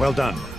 Well done.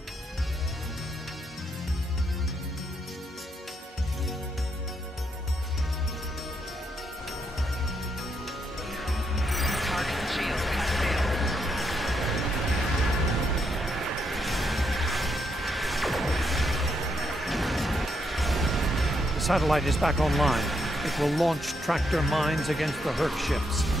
Satellite is back online. It will launch tractor mines against the Hur'q ships.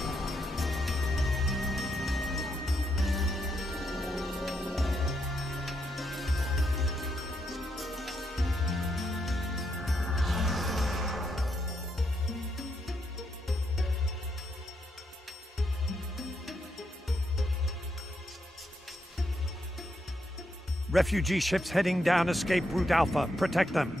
Refugee ships heading down escape route Alpha. Protect them.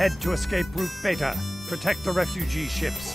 Head to escape route Beta. Protect the refugee ships.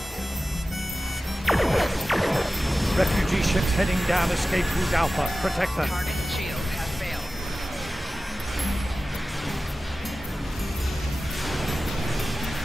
Refugee ships heading down escape route Alpha. Protect them. Target shield has failed.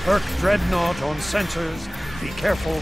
Hur'q Dreadnought on sensors. Be careful.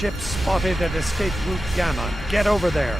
Ship spotted at escape route Gamma. Get over there.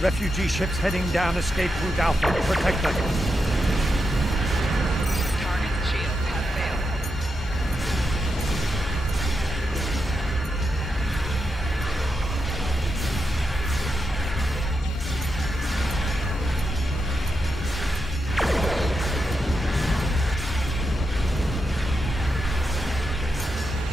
Refugee ships heading down escape route Alpha. Protect them.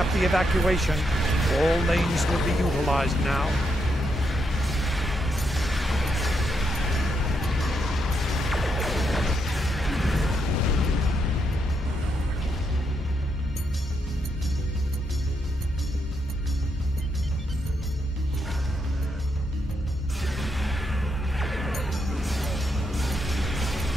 Up the evacuation. All lanes will be utilized now.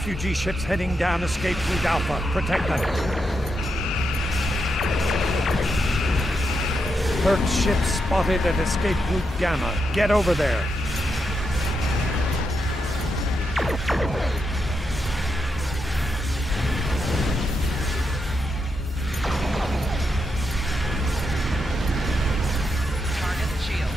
Refugee ships heading down escape route Alpha. Protect them. Hur'q ship spotted at escape route Gamma. Get over there.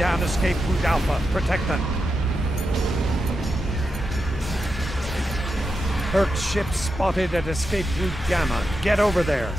Down escape route Alpha. Protect them. Hur'q ship spotted at escape route Gamma. Get over there.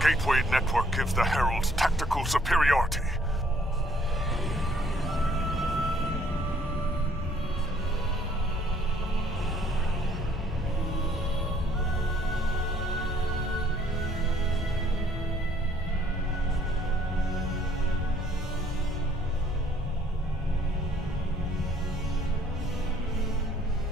Gateway network gives the Heralds tactical superiority.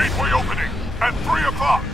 Gateway opening at 3 o'clock.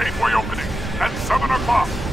Gateway opening at 7 o'clock.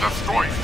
Destroy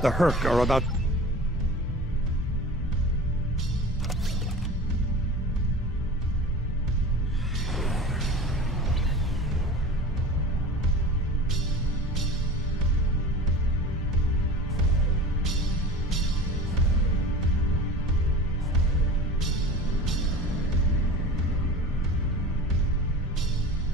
The Hur'q are about.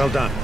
Well done.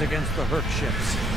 Against the Hur'q ships.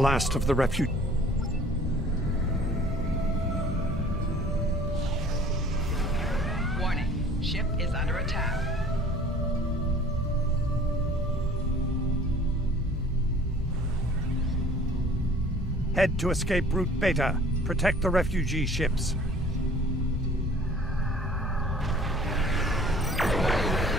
The last of the refuge. Warning. Ship is under attack. Head to escape route Beta. Protect the refugee ships.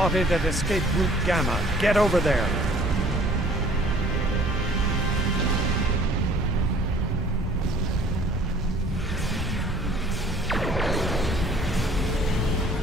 Spotted at escape route Gamma. Get over there.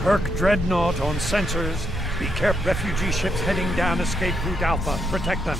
Hur'q Dreadnought on sensors. Be careful. Refugee ships heading down escape route Alpha. Protect them.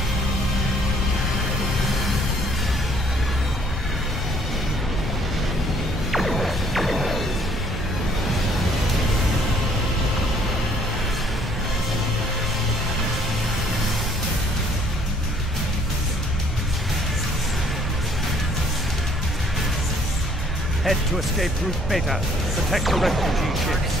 Head to escape route Beta. Protect the refugee ships.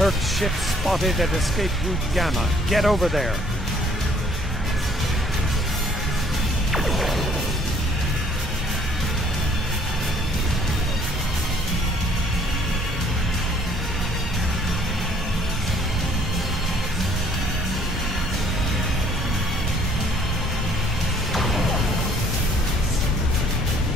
Earth ship spotted at escape route Gamma. Get over there.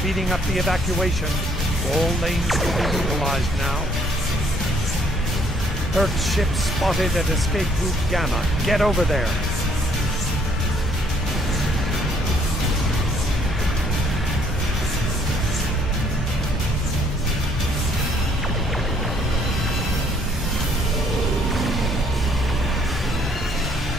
Speeding up the evacuation. All lanes will be utilized now. Earth ship spotted at escape route Gamma. Get over there.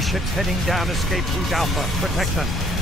Ships heading down escape route Alpha. Protect them.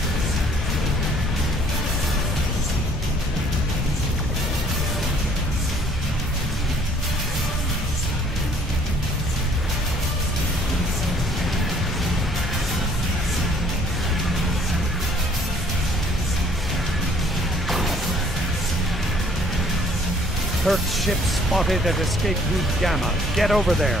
Spotted at escape route Gamma. Get over there.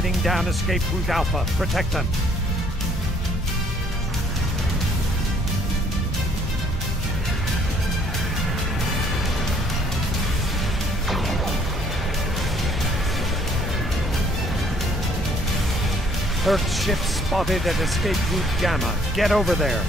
Heading down escape route Alpha. Protect them. Earth ship spotted at escape route Gamma. Get over there.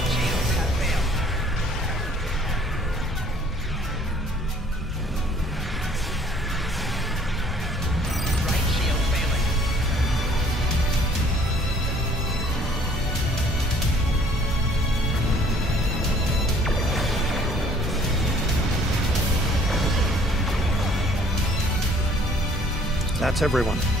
Everyone.